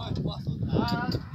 Pode, posso usar.